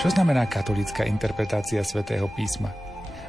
Čo znamená katolická interpretácia svätého písma?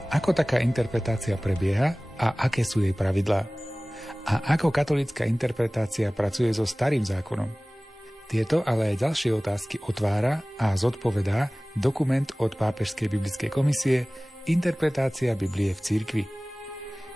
Ako taká interpretácia prebieha a aké sú jej pravidlá? A ako katolická interpretácia pracuje so starým zákonom? Tieto, ale aj ďalšie otázky otvára a zodpovedá dokument od Pápežskej biblickej komisie Interpretácia Biblie v cirkvi.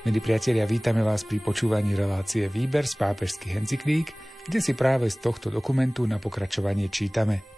Milí priatelia, vítame vás pri počúvaní relácie Výber z pápežských encyklík, kde si práve z tohto dokumentu na pokračovanie čítame.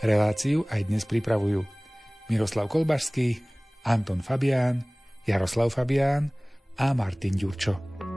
Reláciu aj dnes pripravujú Miroslav Kolbašský, Anton Fabián, Jaroslav Fabián a Martin Ďurčo.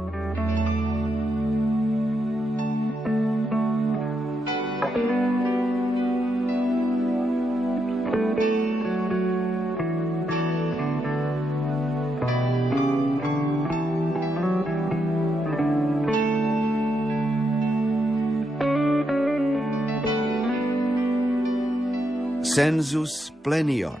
Sensus plenior,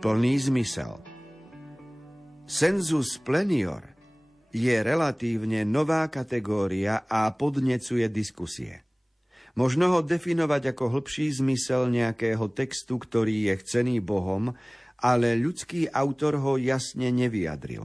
plný zmysel. Sensus plenior je relatívne nová kategória a podnecuje diskusie. Možno ho definovať ako hlbší zmysel nejakého textu, ktorý je chcený Bohom, ale ľudský autor ho jasne nevyjadril.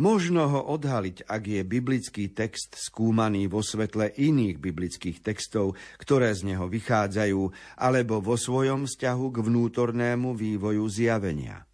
Možno ho odhaliť, ak je biblický text skúmaný vo svetle iných biblických textov, ktoré z neho vychádzajú, alebo vo svojom vzťahu k vnútornému vývoju zjavenia.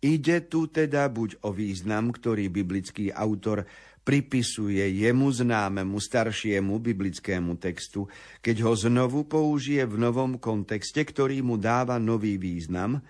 Ide tu teda buď o význam, ktorý biblický autor pripisuje jemu známemu staršiemu biblickému textu, keď ho znovu použije v novom kontexte, ktorý mu dáva nový význam,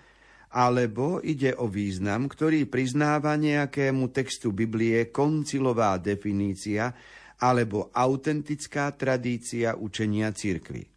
alebo ide o význam, ktorý priznáva nejakému textu Biblie koncilová definícia alebo autentická tradícia učenia cirkvy.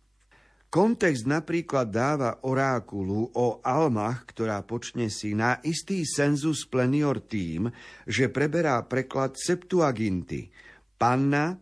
Kontext napríklad dáva orákulu o almach, ktorá počne si na istý senzus plenior tým, že preberá preklad Septuaginty. Panna,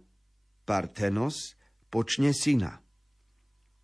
Parthenos, počne syna.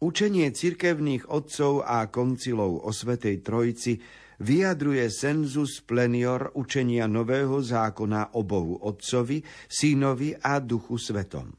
Učenie cirkevných otcov a koncilov o Svetej Trojici vyjadruje sensus plenior učenia nového zákona o Bohu Otcovi, Synovi a Duchu Svetom.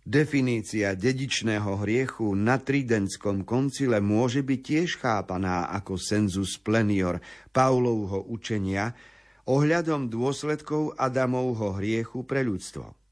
Definícia dedičného hriechu na Tridentskom koncile môže byť tiež chápaná ako sensus plenior Paulovho učenia ohľadom dôsledkov Adamovho hriechu pre ľudstvo.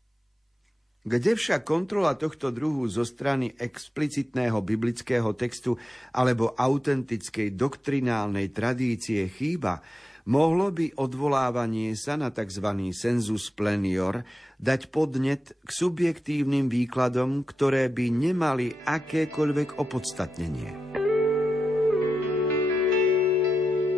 Kde však kontrola tohto druhu zo strany explicitného biblického textu alebo autentickej doktrinálnej tradície chýba, mohlo by odvolávanie sa na tzv. sensus plenior dať podnet k subjektívnym výkladom, ktoré by nemali akékoľvek opodstatnenie.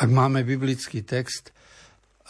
Ak máme biblický text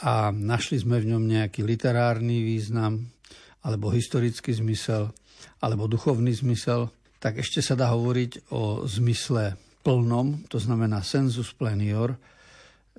a našli sme v ňom nejaký literárny význam, alebo historický zmysel, alebo duchovný zmysel, tak ešte sa dá hovoriť o zmysle plnom, to znamená sensus plenior,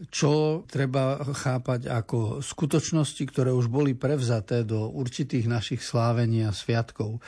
čo treba chápať ako skutočnosti, ktoré už boli prevzaté do určitých našich slávení a sviatkov.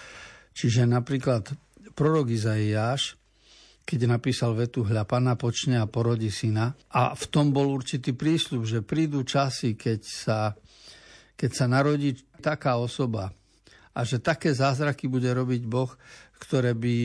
Čiže napríklad prorok Izaiáš keď napísal vetu hľa, pana počne a porodí syna. A v tom bol určitý prísľub, že prídu časy, keď sa, keď sa narodí taká osoba a že také zázraky bude robiť Boh, ktoré by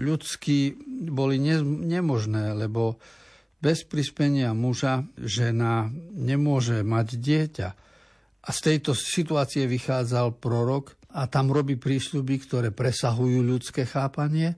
ľudsky boli ne, nemožné, lebo bez prispenia muža žena nemôže mať dieťa. A z tejto situácie vychádzal prorok a tam robí prísľuby, ktoré presahujú ľudské chápanie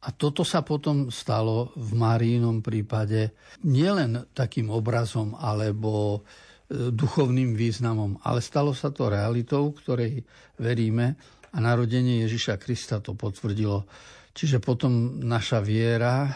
a toto sa potom stalo v Marínom prípade nielen takým obrazom alebo e, duchovným významom, ale stalo sa to realitou, ktorej veríme a narodenie Ježiša Krista to potvrdilo. Čiže potom naša viera,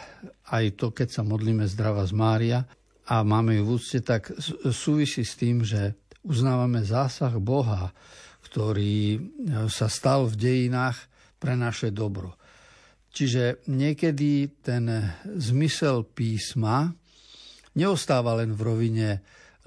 aj to, keď sa modlíme zdrava z Mária a máme ju v úcte, tak súvisí s tým, že uznávame zásah Boha, ktorý e, sa stal v dejinách pre naše dobro. Čiže niekedy ten zmysel písma neostáva len v rovine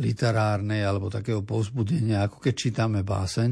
literárnej alebo takého povzbudenia, ako keď čítame báseň,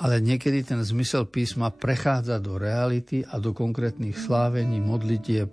ale niekedy ten zmysel písma prechádza do reality a do konkrétnych slávení, modlitieb,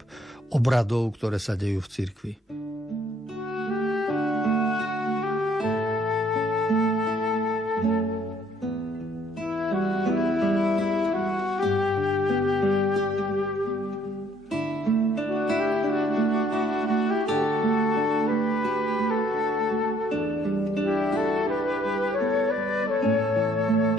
obradov, ktoré sa dejú v cirkvi.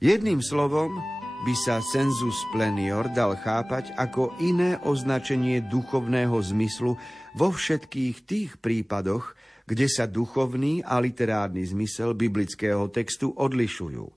Jedným slovom by sa sensus plenior dal chápať ako iné označenie duchovného zmyslu vo všetkých tých prípadoch, kde sa duchovný a literárny zmysel biblického textu odlišujú.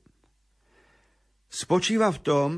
Spočíva v tom,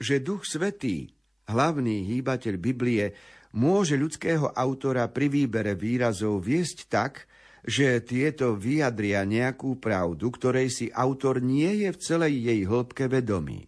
že Duch Svetý, hlavný hýbateľ Biblie, môže ľudského autora pri výbere výrazov viesť tak, že tieto vyjadria nejakú pravdu, ktorej si autor nie je v celej jej hĺbke vedomý.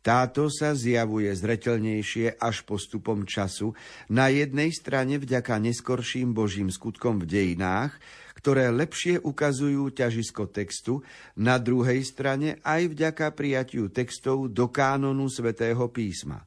Táto sa zjavuje zretelnejšie až postupom času, na jednej strane vďaka neskorším božím skutkom v dejinách, ktoré lepšie ukazujú ťažisko textu, na druhej strane aj vďaka prijatiu textov do kánonu svätého písma.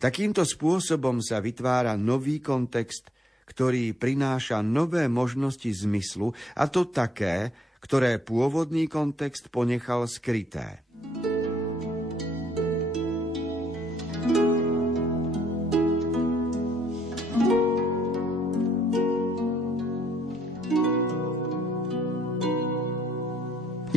Takýmto spôsobom sa vytvára nový kontext, ktorý prináša nové možnosti zmyslu, a to také, ktoré pôvodný kontext ponechal skryté.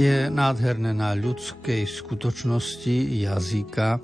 Je nádherné na ľudskej skutočnosti jazyka,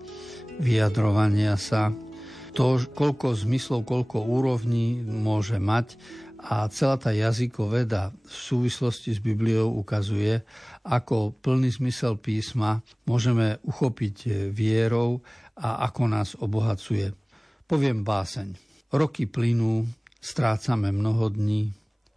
vyjadrovania sa, to, koľko zmyslov, koľko úrovní môže mať a celá tá jazykoveda v súvislosti s Bibliou ukazuje, ako plný zmysel písma môžeme uchopiť vierou a ako nás obohacuje. Poviem báseň. Roky plynú, strácame mnoho dní,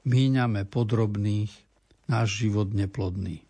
míňame podrobných, náš život neplodný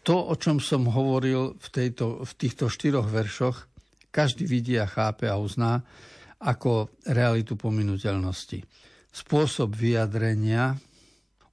to, o čom som hovoril v, tejto, v týchto štyroch veršoch, každý vidí a chápe a uzná ako realitu pominuteľnosti. Spôsob vyjadrenia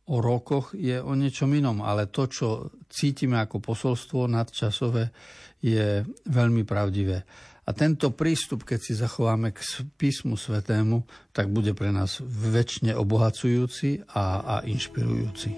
o rokoch je o niečom inom, ale to, čo cítime ako posolstvo nadčasové, je veľmi pravdivé. A tento prístup, keď si zachováme k písmu svetému, tak bude pre nás väčšine obohacujúci a, a inšpirujúci.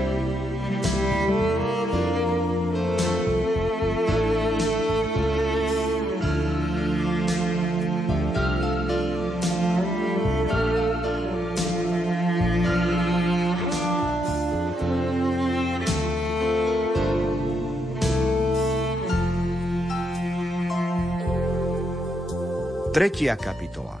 Tretia kapitola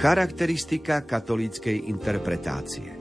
Charakteristika katolíckej interpretácie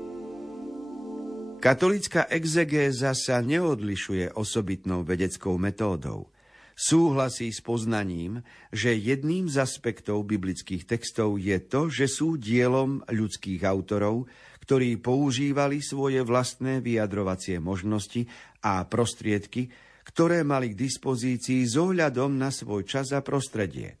Katolícka exegéza sa neodlišuje osobitnou vedeckou metódou. Súhlasí s poznaním, že jedným z aspektov biblických textov je to, že sú dielom ľudských autorov, ktorí používali svoje vlastné vyjadrovacie možnosti a prostriedky, ktoré mali k dispozícii s ohľadom na svoj čas a prostredie.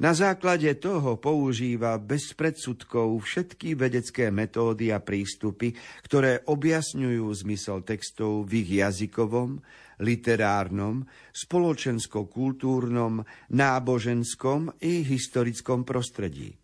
Na základe toho používa bez predsudkov všetky vedecké metódy a prístupy, ktoré objasňujú zmysel textov v ich jazykovom, literárnom, spoločensko-kultúrnom, náboženskom i historickom prostredí.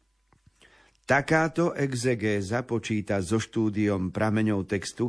Takáto exegéza počíta so štúdiom prameňov textu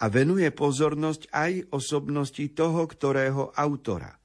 a venuje pozornosť aj osobnosti toho, ktorého autora.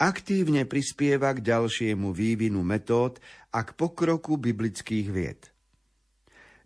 Aktívne prispieva k ďalšiemu vývinu metód a k pokroku biblických vied.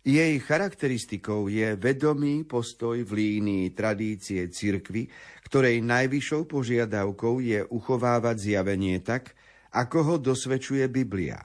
Jej charakteristikou je vedomý postoj v línii tradície cirkvy, ktorej najvyššou požiadavkou je uchovávať zjavenie tak, ako ho dosvedčuje Biblia.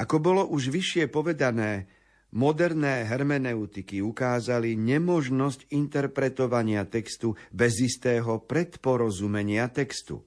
Ako bolo už vyššie povedané, moderné hermeneutiky ukázali nemožnosť interpretovania textu bez istého predporozumenia textu.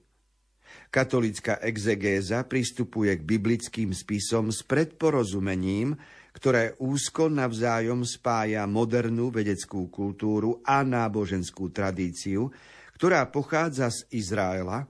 Katolická exegéza pristupuje k biblickým spisom s predporozumením, ktoré úzko navzájom spája modernú vedeckú kultúru a náboženskú tradíciu, ktorá pochádza z Izraela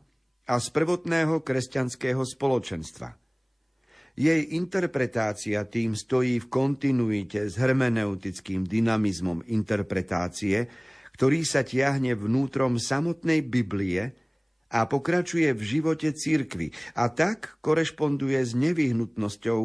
a z prvotného kresťanského spoločenstva. Jej interpretácia tým stojí v kontinuite s hermeneutickým dynamizmom interpretácie, ktorý sa tiahne vnútrom samotnej Biblie a pokračuje v živote církvy a tak korešponduje s nevyhnutnosťou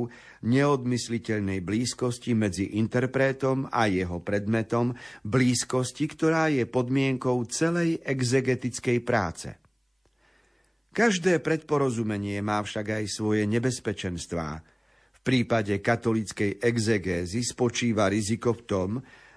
neodmysliteľnej blízkosti medzi interpretom a jeho predmetom, blízkosti, ktorá je podmienkou celej exegetickej práce. Každé predporozumenie má však aj svoje nebezpečenstvá. V prípade katolíckej exegézy spočíva riziko v tom,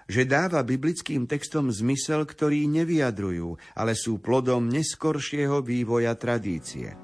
že dáva biblickým textom zmysel, ktorý nevyjadrujú, ale sú plodom neskoršieho vývoja tradície.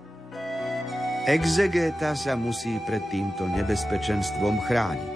Exegéta sa musí pred týmto nebezpečenstvom chrániť.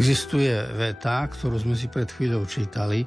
Existuje veta, ktorú sme si pred chvíľou čítali,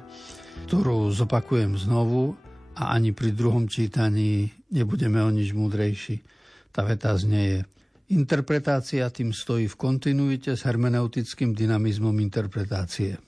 ktorú zopakujem znovu a ani pri druhom čítaní nebudeme o nič múdrejší. Tá veta znieje. Interpretácia tým stojí v kontinuite s hermeneutickým dynamizmom interpretácie.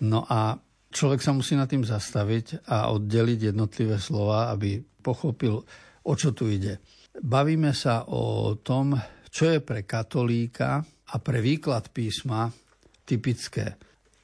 No a človek sa musí nad tým zastaviť a oddeliť jednotlivé slova, aby pochopil, o čo tu ide. Bavíme sa o tom, čo je pre katolíka a pre výklad písma typické.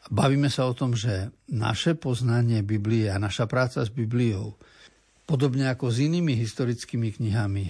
Bavíme sa o tom, že naše poznanie Biblie a naša práca s Bibliou, podobne ako s inými historickými knihami,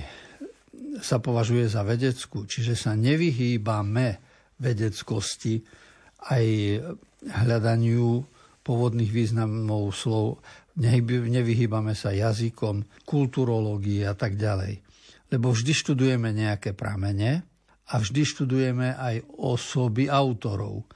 sa považuje za vedeckú, čiže sa nevyhýbame vedeckosti aj hľadaniu pôvodných významov slov, nevyhýbame sa jazykom, kulturológii a tak ďalej. Lebo vždy študujeme nejaké pramene a vždy študujeme aj osoby autorov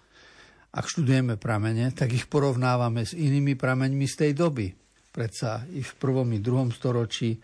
ak študujeme pramene, tak ich porovnávame s inými prameňmi z tej doby. Predsa i v prvom, i druhom storočí,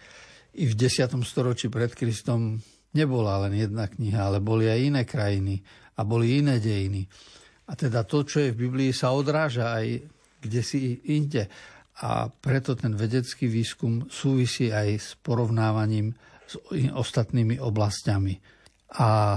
i v desiatom storočí pred Kristom nebola len jedna kniha, ale boli aj iné krajiny a boli iné dejiny. A teda to, čo je v Biblii, sa odráža aj kde si inde. A preto ten vedecký výskum súvisí aj s porovnávaním s ostatnými oblastiami. A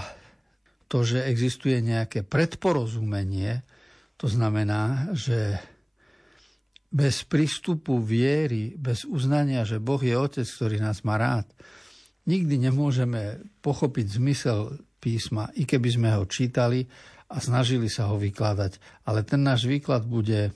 to, že existuje nejaké predporozumenie, to znamená, že bez prístupu viery, bez uznania, že Boh je Otec, ktorý nás má rád, nikdy nemôžeme pochopiť zmysel písma, i keby sme ho čítali a snažili sa ho vykladať. Ale ten náš výklad bude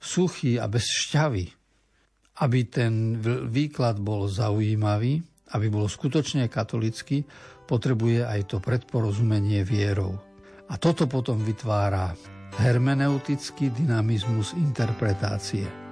suchý a bez šťavy. Aby ten výklad bol zaujímavý, aby bol skutočne katolický, potrebuje aj to predporozumenie vierou. A toto potom vytvára hermeneutický dynamizmus interpretácie.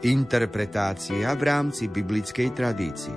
Interpretácia v rámci biblickej tradície.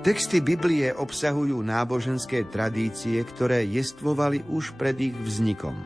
Texty Biblie obsahujú náboženské tradície, ktoré jestvovali už pred ich vznikom.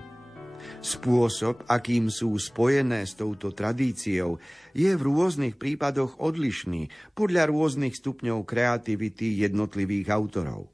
Spôsob, akým sú spojené s touto tradíciou, je v rôznych prípadoch odlišný podľa rôznych stupňov kreativity jednotlivých autorov.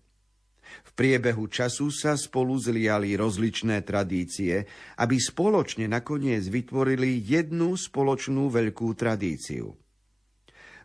V priebehu času sa spolu zliali rozličné tradície, aby spoločne nakoniec vytvorili jednu spoločnú veľkú tradíciu.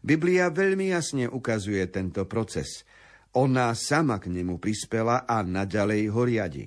Biblia veľmi jasne ukazuje tento proces. Ona sama k nemu prispela a naďalej ho riadi.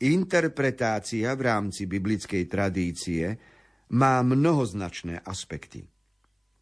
Interpretácia v rámci biblickej tradície má mnohoznačné aspekty.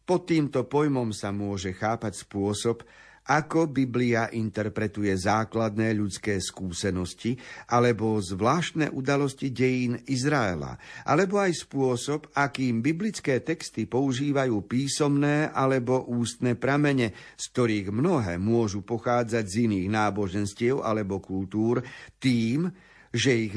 Pod týmto pojmom sa môže chápať spôsob, ako Biblia interpretuje základné ľudské skúsenosti alebo zvláštne udalosti dejín Izraela, alebo aj spôsob, akým biblické texty používajú písomné alebo ústne pramene, z ktorých mnohé môžu pochádzať z iných náboženstiev alebo kultúr, tým, že ich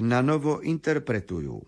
nanovo interpretujú.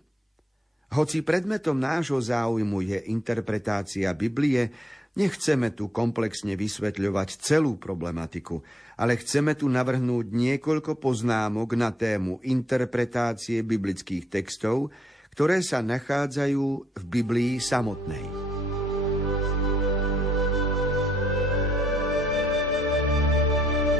Hoci predmetom nášho záujmu je interpretácia Biblie, Nechceme tu komplexne vysvetľovať celú problematiku, ale chceme tu navrhnúť niekoľko poznámok na tému interpretácie biblických textov, ktoré sa nachádzajú v Biblii samotnej.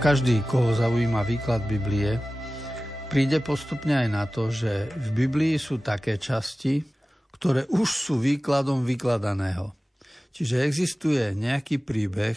Každý, koho zaujíma výklad Biblie, príde postupne aj na to, že v Biblii sú také časti, ktoré už sú výkladom vykladaného. Čiže existuje nejaký príbeh,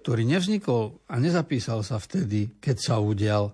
ktorý nevznikol a nezapísal sa vtedy, keď sa udial.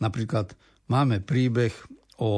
Napríklad máme príbeh o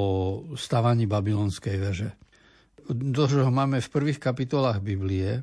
stavaní babylonskej veže. To, že ho máme v prvých kapitolách Biblie,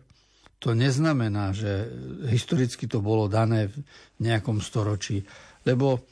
to neznamená, že historicky to bolo dané v nejakom storočí, lebo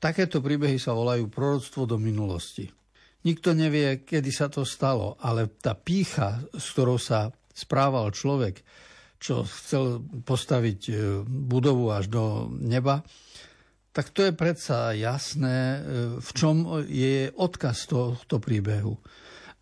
takéto príbehy sa volajú proroctvo do minulosti. Nikto nevie, kedy sa to stalo, ale tá pícha, s ktorou sa správal človek, čo chcel postaviť e, budovu až do neba, tak to je predsa jasné, e, v čom je odkaz tohto príbehu.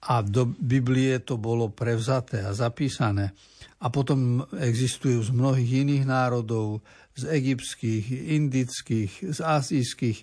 A do Biblie to bolo prevzaté a zapísané. A potom existujú z mnohých iných národov, z egyptských, indických, z azijských,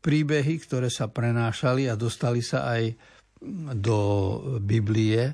príbehy, ktoré sa prenášali a dostali sa aj do Biblie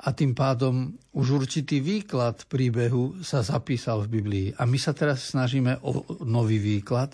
a tým pádom už určitý výklad príbehu sa zapísal v Biblii. A my sa teraz snažíme o nový výklad,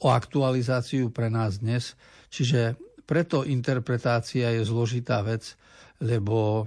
o aktualizáciu pre nás dnes. Čiže preto interpretácia je zložitá vec, lebo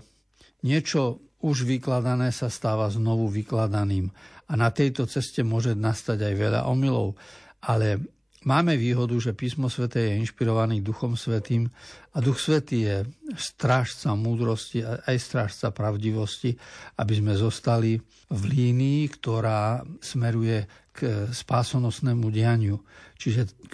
niečo už vykladané sa stáva znovu vykladaným. A na tejto ceste môže nastať aj veľa omylov. Ale Máme výhodu, že písmo svete je inšpirovaný Duchom Svetým a Duch Svetý je strážca múdrosti a aj strážca pravdivosti, aby sme zostali v línii, ktorá smeruje k spásonosnému dianiu, čiže k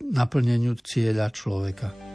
naplneniu cieľa človeka.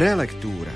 Relektúra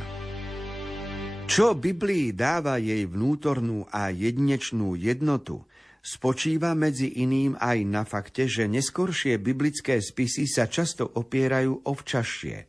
Čo Biblii dáva jej vnútornú a jedinečnú jednotu, spočíva medzi iným aj na fakte, že neskoršie biblické spisy sa často opierajú o včasšie.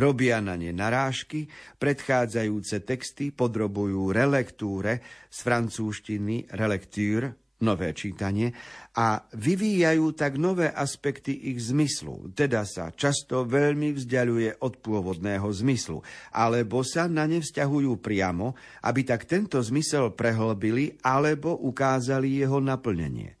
Robia na ne narážky, predchádzajúce texty podrobujú relektúre z francúzštiny relecture, nové čítanie, a vyvíjajú tak nové aspekty ich zmyslu, teda sa často veľmi vzdialuje od pôvodného zmyslu, alebo sa na ne vzťahujú priamo, aby tak tento zmysel prehlbili alebo ukázali jeho naplnenie.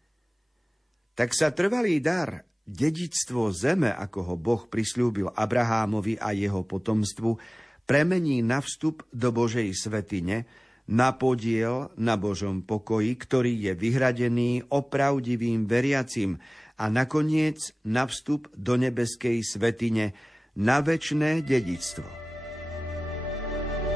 Tak sa trvalý dar, dedictvo zeme, ako ho Boh prislúbil Abrahámovi a jeho potomstvu, premení na vstup do Božej svetine, na podiel na Božom pokoji, ktorý je vyhradený opravdivým veriacim a nakoniec na vstup do nebeskej svetine, na väčné dedictvo.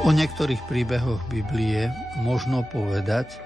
O niektorých príbehoch Biblie možno povedať,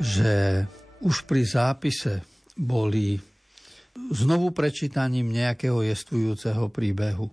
že už pri zápise boli znovu prečítaním nejakého jestvujúceho príbehu.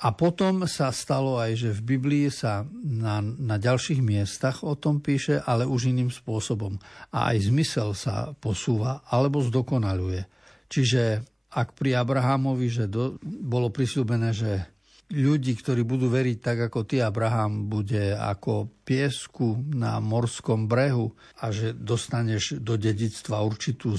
A potom sa stalo aj, že v Biblii sa na, na ďalších miestach o tom píše, ale už iným spôsobom. A aj zmysel sa posúva alebo zdokonaluje. Čiže ak pri Abrahamovi, že do, bolo prisľúbené, že ľudí, ktorí budú veriť tak ako ty, Abraham, bude ako piesku na morskom brehu a že dostaneš do dedictva určitú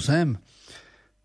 zem,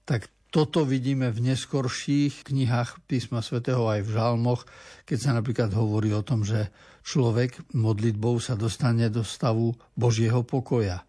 tak toto vidíme v neskorších knihách písma svätého aj v žalmoch, keď sa napríklad hovorí o tom, že človek modlitbou sa dostane do stavu Božieho pokoja.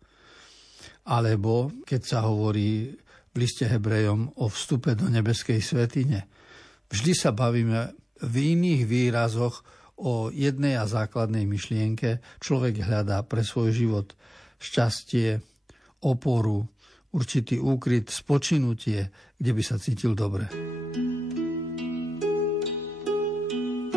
Alebo keď sa hovorí v liste Hebrejom o vstupe do nebeskej svetine. Vždy sa bavíme v iných výrazoch o jednej a základnej myšlienke. Človek hľadá pre svoj život šťastie, oporu, určitý úkryt, spočinutie, kde by sa cítil dobre.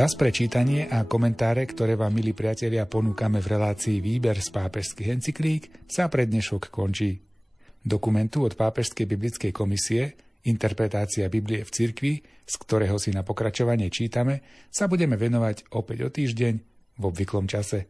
Čas pre čítanie a komentáre, ktoré vám, milí priatelia, ponúkame v relácii Výber z pápežských encyklík, sa pre dnešok končí. Dokumentu od Pápežskej biblickej komisie Interpretácia Biblie v cirkvi, z ktorého si na pokračovanie čítame, sa budeme venovať opäť o týždeň v obvyklom čase.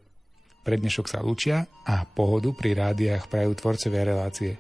Pre dnešok sa lúčia a pohodu pri rádiách prajú tvorcovia relácie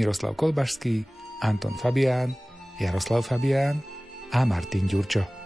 Miroslav Kolbašský, Anton Fabián, Jaroslav Fabián a Martin Ďurčo.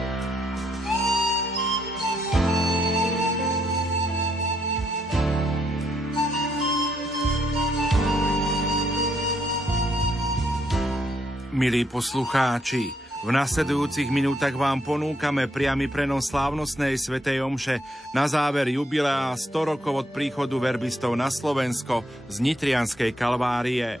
Milí poslucháči, v nasledujúcich minútach vám ponúkame priamy prenos slávnostnej svetej omše na záver jubilea 100 rokov od príchodu verbistov na Slovensko z Nitrianskej kalvárie.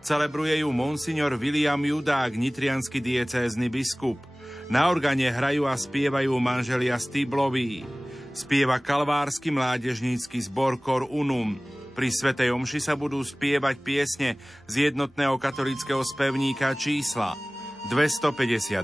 Celebruje ju monsignor William Judák, nitrianský diecézny biskup. Na organe hrajú a spievajú manželia Stibloví. Spieva kalvársky mládežnícky zbor Cor Unum. Pri Svetej Omši sa budú spievať piesne z jednotného katolického spevníka čísla 258,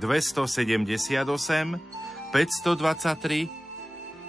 278, 523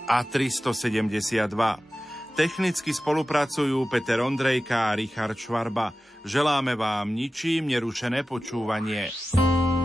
a 372. Technicky spolupracujú Peter Ondrejka a Richard Švarba. Želáme vám ničím nerušené počúvanie.